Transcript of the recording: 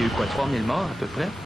il y a eu quoi, 3000 morts à peu près?